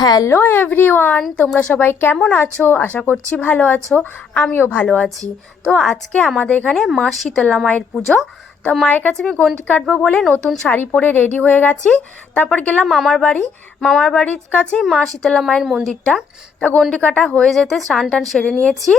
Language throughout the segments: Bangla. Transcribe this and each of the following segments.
হ্যালো এভরিওয়ান, তোমরা সবাই কেমন আছো? আশা করছি ভালো আছো, আমিও ভালো আছি। তো আজকে আমাদের এখানে মা শীতলা মায়ের পুজো। তো মায়ের কাছে আমি গন্টি কাটবো বলে নতুন শাড়ি পরে রেডি হয়ে গেছি। তারপর গেলাম মামার বাড়ি। মামার বাড়ির কাছেই মা শীতলা মায়ের মন্দিরটা। তা গন্ডি কাটা হয়ে যেতে স্নান টান সেরে নিয়েছি।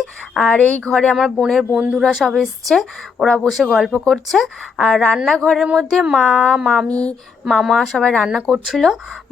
আর এই ঘরে আমার বোনের বন্ধুরা সব এসছে। ওরা বসে গল্প করছে। আর রান্নাঘরের মধ্যে মা, মামি, মামা সবাই রান্না করছিল।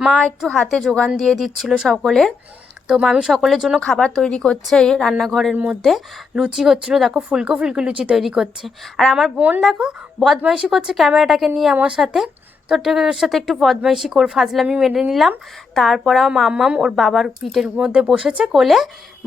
মা একটু হাতে যোগান দিয়ে দিচ্ছিল সকলের তো মামি সকলের জন্য খাবার তৈরি করছে রান্নাঘরের মধ্যে। লুচি হচ্ছিল, দেখো, ফুলকো ফুলকো লুচি তৈরি করছে। আর আমার বোন, দেখো, বদমাইশি করছে ক্যামেরাটাকে নিয়ে আমার সাথে। তো, ওর সাথে একটু বদমাইশি করে, ফাজলামি মেনে নিলাম। তারপর আমার মাম্মাম ওর বাবার পিঠের মধ্যে বসেছে কোলে,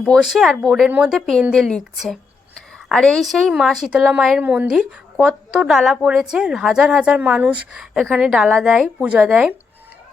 বসে আর বোর্ডের মধ্যে পেন দিয়ে লিখছে। আর এই সেই মা শীতলা মায়ের মন্দির, কত ডালা পড়েছে, হাজার হাজার মানুষ এখানে ডালা দেয়, পূজা দেয়।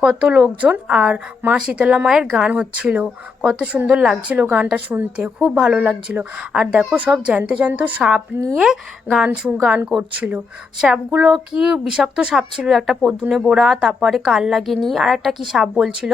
কত লোকজন আর মা শীতলা মায়ের গান হচ্ছিল। কত সুন্দর লাগছিল গানটা শুনতে, খুব ভালো লাগছিল। আর দেখো সব জ্যান্ত জ্যান্ত সাপ নিয়ে গান গান করছিল। সাপগুলো কি বিষাক্ত সাপ ছিল? একটা পদ্মুনে বোড়া, তারপরে কাল লাগেনি, আর একটা কি সাপ বলছিল?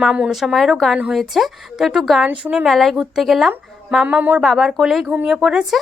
মা মনসা মায়েরও গান হয়েছে। তো একটু গান শুনে মেলায় ঘুরতে গেলাম। মাম্মা মোর বাবার কোলেই ঘুমিয়ে পড়েছে।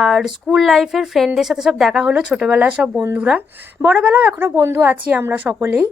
আর স্কুল লাইফের ফ্রেন্ডদের সাথে সব দেখা হলো। ছোটোবেলার সব বন্ধুরা, বড়োবেলাও এখনও বন্ধু আছি আমরা সকলেই।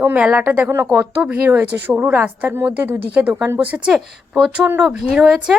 তো মেলাটা দেখো না, কত ভিড় হয়েছে। সরু রাস্তার মধ্যে দুদিকে দোকান বসেছে, প্রচণ্ড ভিড় হয়েছে।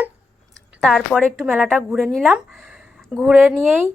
তারপরে একটু মেলাটা ঘুরে নিলাম। ঘুরে নিয়েই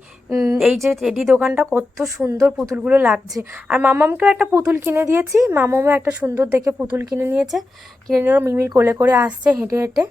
এই যে টেডি দোকানটা কত সুন্দর পুতুলগুলো লাগছে। আর মামামকেও একটা পুতুল কিনে দিয়েছি। মামামও একটা সুন্দর দেখে পুতুল কিনে নিয়েছে। কিনে নিয়ে মিমির কোলে করে আসছে হেঁটে হেঁটে।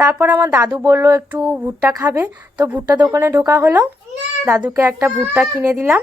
তারপর আমার দাদু বলল, একটু ভুট্টা খাবে। তো ভুট্টা দোকানে ঢোকা হলো। দাদুকে একটা ভুট্টা কিনে দিলাম।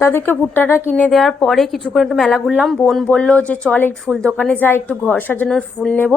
তাদেরকে ভুট্টাটা কিনে দেওয়ার পরে কিছুক্ষণ একটু মেলা ঘুরলাম। বোন বলল যে, চল এই ফুল দোকানে যাই একটু ঘর সাজানোর ফুল নেব।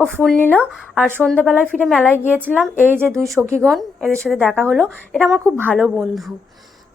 ও ফুল নিল আর সন্ধ্যেবেলায় ফিরে মেলায় গিয়েছিলাম। এই যে দুই সখীগণ, এদের সাথে দেখা হলো। এটা আমার খুব ভালো বন্ধু।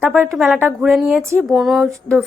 তারপর একটু মেলাটা ঘুরে নিয়েছি। বোনও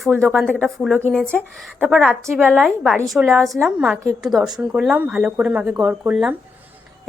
ফুল দোকান থেকে একটা ফুলও কিনেছে। তারপর রাত্রিবেলায় বাড়ি চলে আসলাম। মাকে একটু দর্শন করলাম, ভালো করে মাকে গড় করলাম।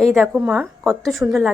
এই দেখো মা, কত সুন্দর লাগে